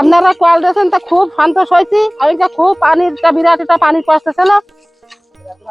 আপনারা কল দিয়েছেন তা খুব সন্তোষ হয়েছি। আমি খুব পানির বিরাট একটা পানি কষ্ট ছিল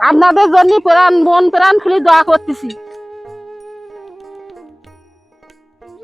আপনাদের জন্য প্রাণ, মন প্রাণ খুলে দোয়া করতেছি।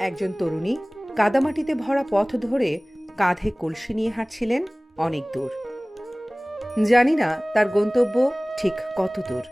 একজন তরুণী কাদামাটিতে ভরা পথ ধরে কাঁধে কলসি নিয়ে হাঁটছিলেন অনেক দূর। জানি না তার গন্তব্য ঠিক কত দূর,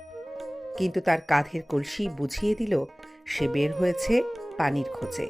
কিন্তু তার কাঁধের কলসি বুঝিয়ে দিল সে বের হয়েছে পানির খোঁজে।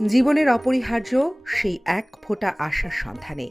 জীবনের অপরিহার্য সেই এক ফোঁটা আশার সন্ধানে।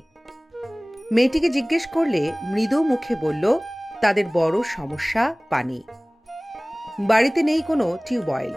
মেয়েটিকে জিজ্ঞেস করলে মৃদু মুখে বলল, তাদের বড় সমস্যা পানি। বাড়িতে নেই কোনো টিউবওয়েল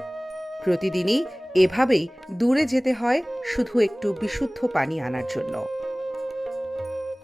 প্রতিদিনই এভাবেই দূরে যেতে হয় শুধু একটু বিশুদ্ধ পানি আনার জন্য।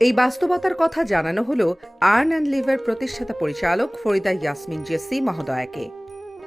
এই বাস্তবতার কথা জানানো হল আর্ন অ্যান্ড লিভার প্রতিষ্ঠাতা পরিচালক ফরিদা ইয়াসমিন জেসি মহোদয়াকে।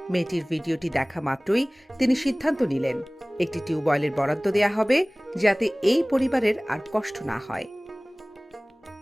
মেয়েটির ভিডিওটি দেখা মাত্রই তিনি সিদ্ধান্ত নিলেন, একটি টিউবওয়েলের বরাদ্দ দেয়া হবে যাতে এই পরিবারের আর কষ্ট না হয়।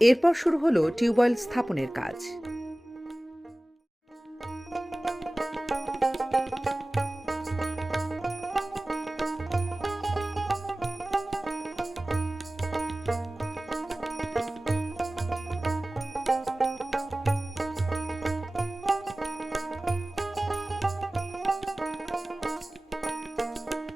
এরপর শুরু হলো টিউবওয়েল স্থাপনের কাজ।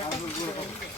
아,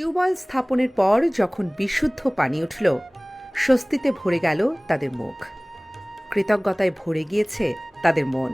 টিউবওয়েল স্থাপনের পর যখন বিশুদ্ধ পানি উঠল, স্বস্তিতে ভরে গেল তাদের মুখ। কৃতজ্ঞতায় ভরে গিয়েছে তাদের মন।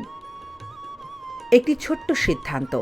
একটি ছোট্ট সিদ্ধান্ত,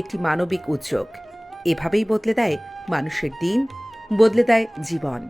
একটি মানবিক উদ্যোগ, এভাবেই বদলে দেয় মানুষের দিন, বদলে দেয় জীবন।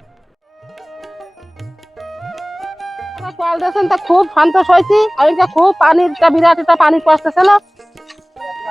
কল দিয়েছেন তা খুব সন্তোষ হয়েছি। আমি খুব পানির একটা বিরাট একটা পানি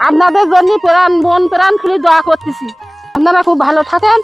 আপনাদের জন্য প্রাণ, মন প্রাণ খুলে দোয়া করতেছি। আপনারা খুব ভালো থাকেন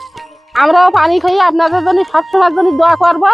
আমরাও পানি খাই আপনাদের জন্য সবসময়ের জন্য দোয়া করবো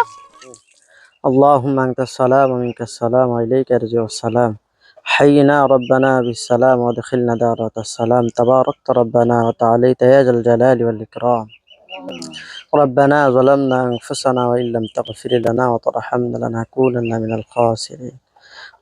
اللهم أنت السلام ومنك السلام وإليك يرجع السلام حينا ربنا بالسلام وادخلنا دارة السلام تباركت ربنا وتعاليت يا ذا الجلال والإكرام ربنا ظلمنا أنفسنا وإن لم تغفر لنا وترحمنا لنكونن من الخاسرين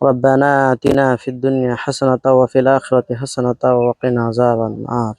ربنا آتنا في الدنيا حسنة وفي الآخرة حسنة وقنا عذاب النار